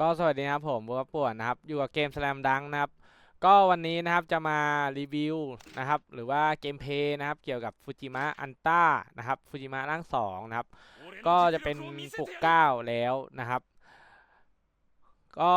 ก็สวัสดีครับผมบัวป่วนนะครับ อยู่กับเกม Slam Dunk นะครับ ก็วันนี้นะครับจะมารีวิวนะครับ หรือว่าเกมเพย์นะครับ เกี่ยวกับฟูจิมะอันต้านะครับฟูจิมะร่างสองนะครับ ก็จะเป็นปกเก้าแล้วนะครับ ก็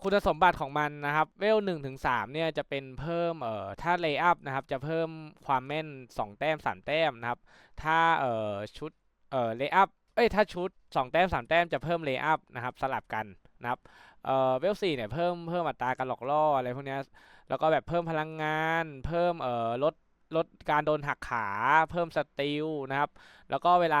คุณสมบัติของมันนะครับ เวลหนึ่งถึงสามเนี่ยจะเป็นเพิ่มเอ่อถ้าเลย์อัพนะครับ จะเพิ่มความแม่นสองแต้มสามแต้มนะครับ ถ้าเอ่อชุดเอ่อเลย์อัพเอ้ยถ้าชุดสองแต้มสามแต้มจะเพิ่มเลย์อัพนะครับ สลับกัน นะครับเอ่อเวลสี่เนี่ยเพิ่มเพิ่มอัตราการหลอกล่ออะไรพวกเนี้ยแล้วก็แบบเพิ่มพลังงาน เพิ่มเอ่อลดลดการโดนหักขาเพิ่มสติลนะครับ แล้วก็เวลา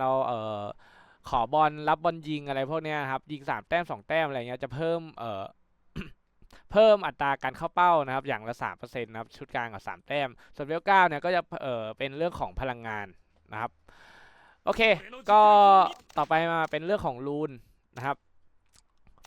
เราเอ่อขอบอลรับบอลยิงอะไรพวกเนี้ยครับยิงสามแต้มสองแต้มอะไรเงี้ยจะเพิ่มเอ่อเพิ่มอัตราการเข้าเป้านะครับ อย่างละสามเปอร์เซ็นต์นะครับชุดกลางกับสามแต้มส่วนเวลเก้าเนี่ยก็จะเอ่อเป็นเรื่องของพลังงานนะครับ โอเค ก็ต่อไปมาเป็นเรื่องของรูนนะครับ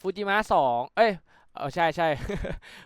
ฟูจิมะสองเอ้ยเออใช่ใช่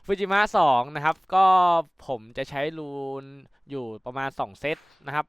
ฟูจิมะสองนะครับ ก็ผมจะใช้รูนอยู่ประมาณ 2 เซตนะครับ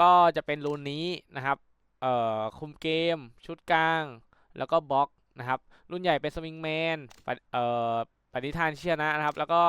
ก็จะเป็นรูนนี้นะครับ เอ่อ คุมเกม ชุดกลาง แล้วก็บล็อกนะครับ รุ่นใหญ่เป็นสวิงแมนปะเอ่อปฏิทานเชียนะนะครับ แล้วก็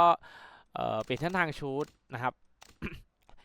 เอ่อเปลี่ยนเส้นทางชูดนะครับ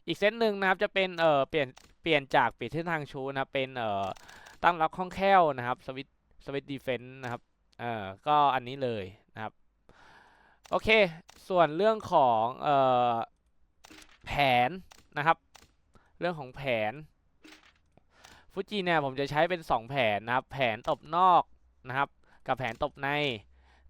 อีกเซตหนึ่งนะครับจะเป็นเอ่อเปลี่ยนเปลี่ยนจากเปลี่ยนเส้นทางชูดนะครับเป็นเอ่อตั้งรับคล่องแคล่วนะครับสวิตสวิตดีเฟนต์นะครับ เอ่อก็อันนี้เลยนะครับ โอเค ส่วนเรื่องของเอ่อแผนนะครับ เรื่องของแผนฟูจิเนี่ยผมจะใช้เป็น 2 แผนนะครับ แผนตบนอกนะครับ กับแผนตบใน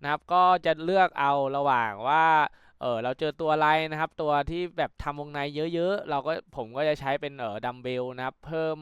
นะครับ ก็จะเลือกเอาระหว่างว่าเออเราเจอตัวอะไรนะครับ ตัวที่แบบทำวงในเยอะๆ เราก็ผมก็จะใช้เป็นเออดัมเบลนะครับ เพิ่ม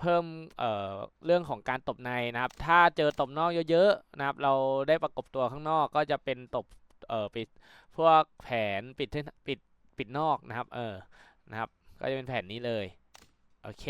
เพิ่มเเรื่องของการตบในนะครับ ถ้าเจอตบนอกเยอะๆนะครับ เราได้ประกบตัวข้างนอกก็จะเป็นตบเออปิดพวกแผนปิดเส้นปิดปิดนอกนะครับเออนะครับ ก็จะเป็นแผนนี้เลยโอเค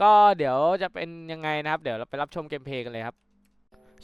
ก็เดี๋ยวจะเป็นยังไงนะครับ เดี๋ยวเราไปรับชมเกมเพลย์กันเลยครับ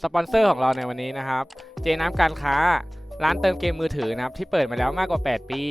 สปอนเซอร์ของเราในวันนี้นะครับ เจน้ำการค้า ร้านเติมเกมมือถือนะครับ ที่เปิดมาแล้วมากกว่า 8 ปี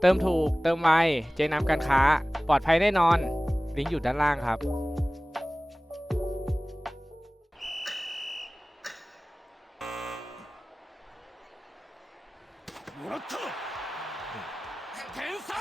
เติมถูก เติมไวเจน้ำการค้า ปลอดภัยแน่นอน ลิงก์อยู่ด้านล่างครับ 天才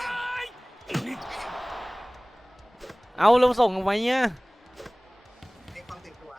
เอาเราส่งทำไมเนี่ย ในความตื่นตัว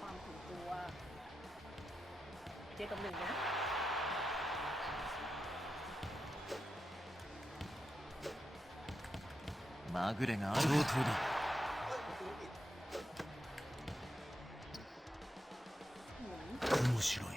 ความถึงตัวเจตำหนึ่งนะ まぐれがある上等だ 白い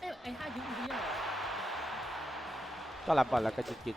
เอ้ยไอ้ท่ายุบนี้เหรอ ก็รับบอลแล้วก็จิกจิก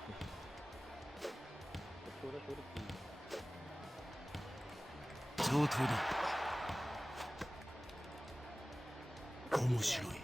上等だ面白い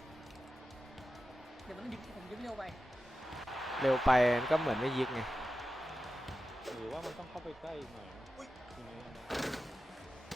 เดี๋ยวมันยุบผมยุบเร็วไป เร็วไปมันก็เหมือนไม่ยิกไง หรือว่ามันต้องเข้าไปใกล้อีกหน่อยนะทีนี้นะ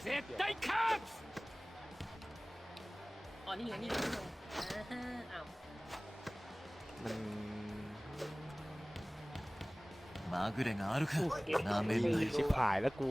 絶対勝つ อ๋อนี่ไงนี่ไงนี่ไงอ่าฮะอ้าว มัน まぐれがあるかなめんなよ ชิบหายแล้วกู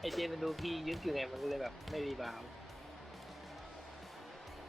ไอเจมันดูพี่ยึดอยู่ไงมันก็เลยแบบไม่รีบาวด์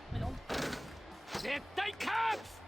ไม่ต้อง 絶対勝つ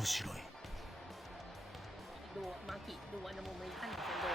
面白い ดูมา กิดูอนาโมเมชั่นของเซนโด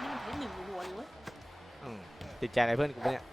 นี่มันใช้หนึ่งรัวเลยเว้ย อืมติดใจอะไรเพื่อนกูปะเนี่ย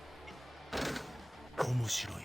面白い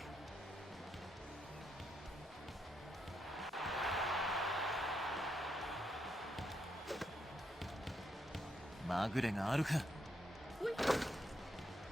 まぐれがあるか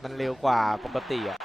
มันเร็วกว่าปกติอ่ะ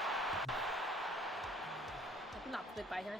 ใช่ไหม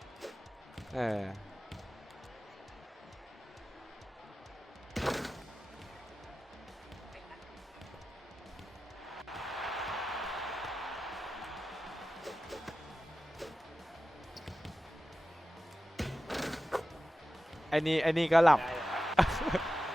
เออไอ้นี่ไอ้นี่ก็หลับ ได้เหรอ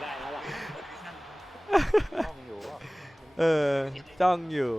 ได้แล้วล่ะห้องอยู่ว่าเออ จ้องอยู่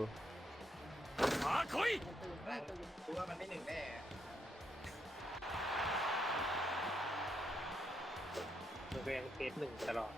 มันก็ยังเซฟหนึ่งตลอด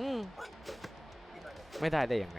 อืมไม่ได้ได้ยังไง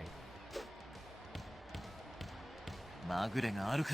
まぐれがあるか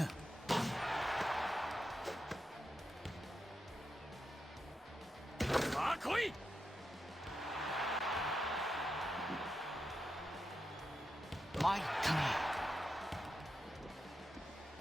参ったな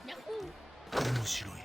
ยักษ์อู้ 面白い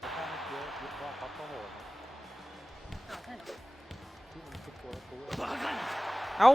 แต่ถ้าเมื่อกี้คิดว่าเขาก็โหดนะ อ้าวใช่เหรอ ที่มันคิดตัวตัว เอ้า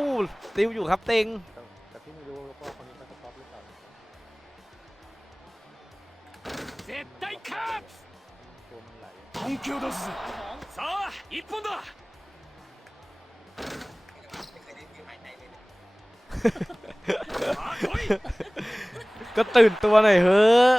ติวอยู่ครับเต็ง แต่แต่พี่ไม่รู้ว่าคนนี้เขาสต็อปหรือเปล่า絶対勝つตัวมันไหล 本気を出すぜ ท้อง さあ一本だ ก็ตื่นตัวหน่อยเฮ้อะ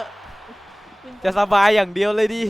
จะสบายอย่างเดียวเลยดิ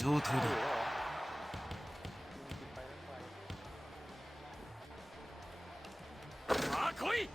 上等だ กินไปแล้วไป さあ来い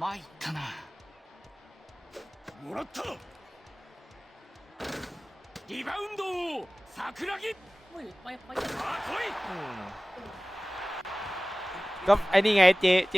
参ったなもらったリバウンド桜木 เฮ้ยไปไป さあ来い อืมก็ไอ้นี่ไงเจเจ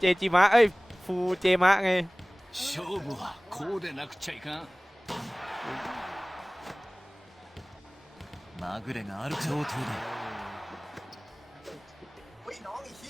เจจิมะเอ้ยฟูเจมะไง 勝負はこうでなくちゃいかんまぐれがあるか上等だ เฮ้ยน้องอีกที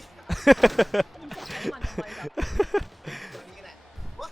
มันจะใช้มันไปแบบ ตัวนี้ก็ได้ว้า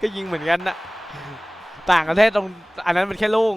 ก็ยิงเหมือนกันนะต่างกันแค่ตรงอันนั้นมันแค่โล่ง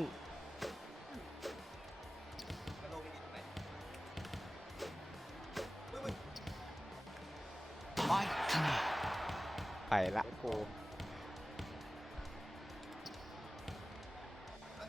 ไปละ ไอ้โกม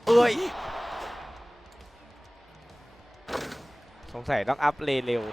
เอ้ย สงสัยต้องอัพเลเร็ว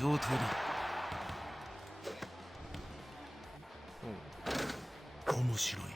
上等だ อืม 面白い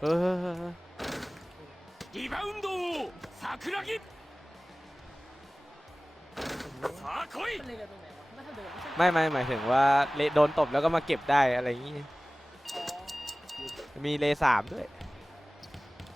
เออ リバウンド桜木さあ来い มันเลยเร็วตรงไหนวะไม่ถ้าเดินไม่ใช่ ไม่ไม่หมายถึงว่าเลโดนตบแล้วก็มาเก็บได้อะไรอย่างงี้ อ๋อ มีเลสามด้วย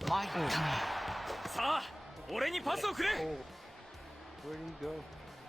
参ったなさあ俺にパスをくれ โอ้ where do you go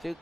จึ๊ก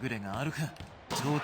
ぐれがあるか。上等だ。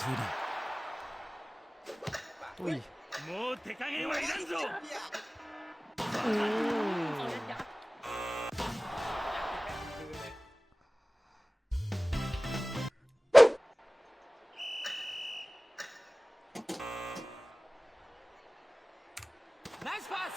おい。もう手加減はいらんぞ。ナイスパス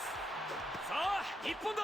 さあ一本だ。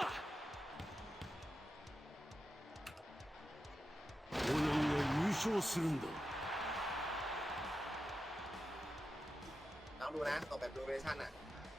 お前は優勝するんだ。 น้องดูนะตกแบบดูเวอร์ชันอ่ะ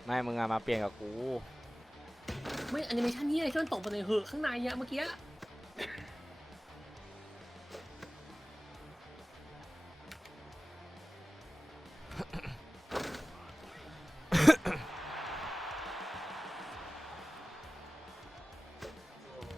ไม่มึงอะมาเปลี่ยนกับกู ไม่แอนิเมชันนี้ไอ้ที่มันตกไปในเหอะข้างในอะเมื่อกี้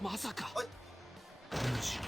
まさかおい面白い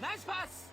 ナイスパス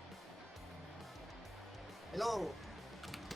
ฮัลโหล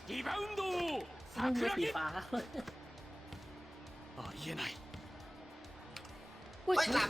リバウンド มันเป็น 桜 สี 木 ฟ้า ありえない อุ้ย เฮ้ยหลับ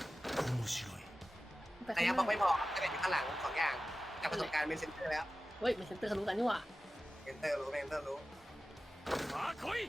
面白い ไป แต่ ข้าง ยัง ห บอก น้า ไม่พอจะเป็นอยู่ข้างหลังสองอย่างจากประสบการณ์เป็นเซนเตอร์แล้ว เฮ้ยมันเซนเตอร์ทะลุกันนี่หว่า เซนเตอร์รู้เซนเตอร์รู้ さあ来い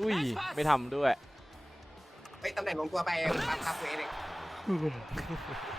อุ้ย ไม่ทำด้วย ไปตำแหน่งลงตัวไปปั๊ครับเวเอง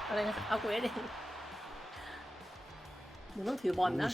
อะไรนะเอากูเองดมึงต้องถือบอลนะ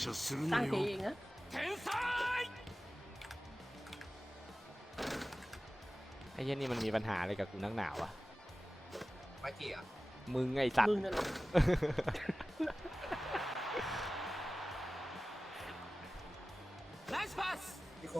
สร้างเพลงเองนะไอ้เหี้นี่มันมีปัญหาอะไรกับกูนักหนาวะไปเกี่ยมึงไอ้สัตมึว์ งนั่นแหลพี่โค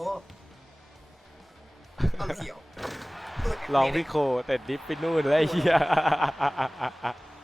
ลองพี่โคแต่ดิฟไปนู่นแล้วไอ้เหี้ย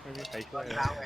ไม่มีใครช่วยเลยเท้าไ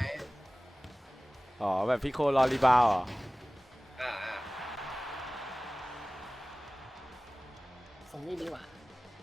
อ๋อแบบพี่โครอรีบาวเหรออ่ส่งนี่ดีกว่า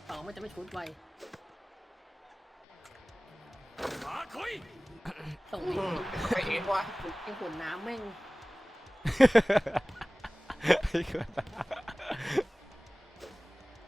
ต่อไม่จะไม่ชุดไวส่งนี่ไปเอ็นวะไอ้หุ่นน้ำแม่งไอ้คน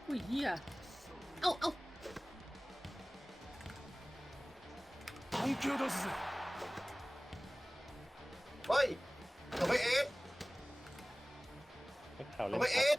อ้คน อุ้ยเหี้ยเอ้าเอ้า 本気を出すぜ เฮ้ยผมไปเอ็น แถว ผ เล่ ม น ไป ครั เอ็ บ น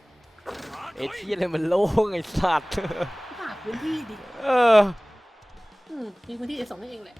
さあ เอ็ด 来い ที่อะไรมันโล่งไอ้สัตว์ ฝากพื้นที่ดิ เออ อืมมีพื้นที่จะส่งให้เองแหละ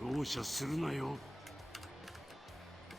容赦するなよ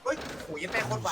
เฮ้ยโหยันแม่โคตรไว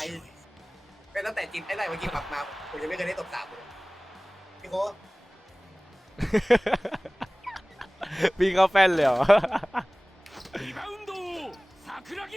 เป็นตั้งแต่จินไอ้ไรเมื่อกี้ปรับมาผมยังไม่เคยได้ตบสามเลย พี่โค พี่เขาแฟนเลยเหรอ リバウンド桜木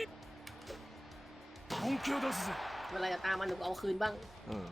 本気を出すぜ เวลาจะตามมันหนูเอาคืนบ้าง อืม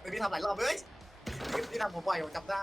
ไม่พี่ทำหลายรอบเลยพี่ทำผมบ่อยผมจำได้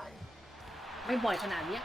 ไม่บ่อยขนาดเนี้ย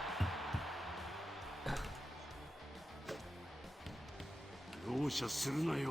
容赦するなよ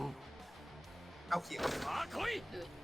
เอาเขียว さあ来いパスパ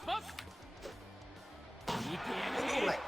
ไม่ が ยุ่งอะไร れ วะ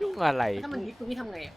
ยุ่งอะไร ถ้ามันยึดตรงนี้ทำไงอะ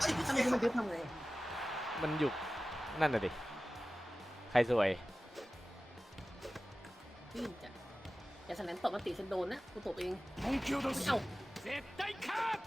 เอ้ย ถ้า พี่ มัน เขียว มันยึดทำไง มันหยุกนั่นน่ะดิ ใครสวย พี่จะอย่าแสลนตบมันติเซนโดนนะกูตบเอง 本気を出 ไม่ すぜ เอา 絶対勝つ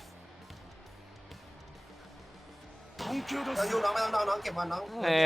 本気を出 เรา す อยู่น้องไม่ต้องน้องน้องเก็บบอลน้อง เอ้ย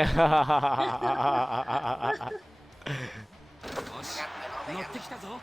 乗 งั っ ด てきたぞ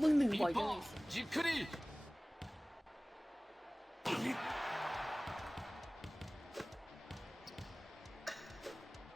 มึงหนึ่ง 一 บ่อยจัง 本 เลย じっくり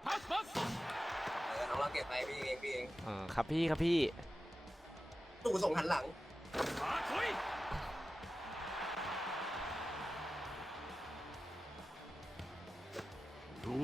パスパス เออน้องเราเก็บไปพี่เองพี่เอง อ่าครับพี่ครับพี่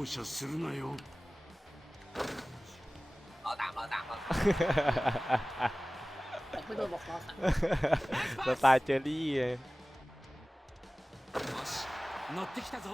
容赦するなよ รอตามรอตามรอตาม บอกไม่โดนบอกรอสั่ง สไตล์เจอรี่ไง よし乗ってきたぞ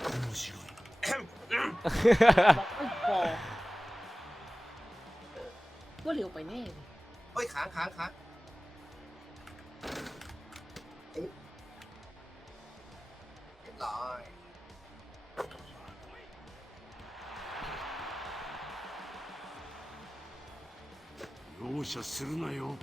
面白い บอกไม่พอว่าเร็วไปแน่เลย เฮ้ยค้างค้างค้าง รียบร้อย 容赦するなよ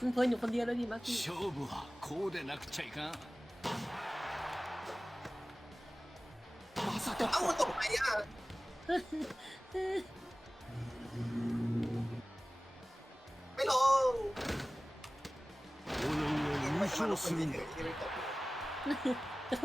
มึงเพลินอยู่คนเดียวเลยดิมาร์กี้ 勝負はこうでなくちゃいかんまさか เอ้าตกไปอ่ะไม่ลง オーナー ไม่ が優 ใช่มันล 勝 ง す คน るん เฉ だ ยๆที่ไม่ตก แต่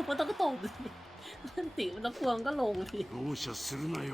มันต้องก็ตกดิมันติมันต้องกลัวมันก็ลงดิ 容赦するなよ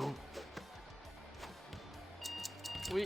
อุ้ย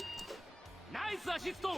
ナイスアシスト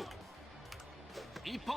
一本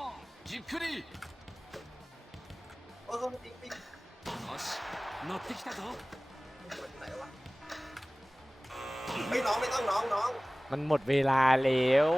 じっくりよ โอ้โหปิ๊งปิ๊ง し乗ってきたぞ มันไหนวะไม่น้องไม่ต้องน้องน้อง มันหมดเวลาแล้ว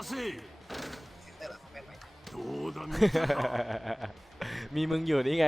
どんどん俺にボールを回せ เซนเตอร์เหรอแม่นไหม どうだ見たか มีมึงอยู่นี่ไง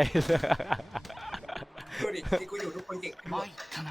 ดูดิที่กูอยู่ทุกคนเก่งหม 参 ด ったな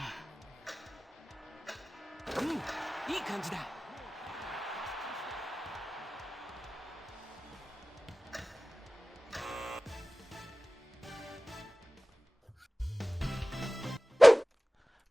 うんいい感じだ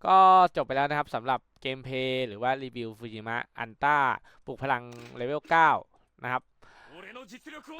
ก็จบไปแล้วนะครับสำหรับเกมเพย์หรือว่ารีวิวฟูจิมะอันต้าปลุกพลังเลเวล 9 นะครับ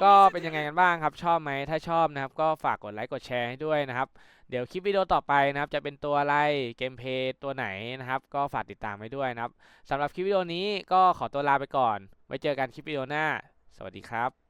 ก็เป็นยังไงกันบ้างครับชอบไหมถ้าชอบนะครับ ก็ฝากกดไลค์กดแชร์ให้ด้วยนะครับ เดี๋ยวคลิปวิดีโอต่อไปนะครับ จะเป็นตัวอะไรเกมเพย์ตัวไหนนะครับ ก็ฝากติดตามไว้ด้วยนะครับสำหรับคลิปวิดีโอนี้ก็ขอตัวลาไปก่อน ไว้เจอกันคลิปวิดีโอหน้า สวัสดีครับ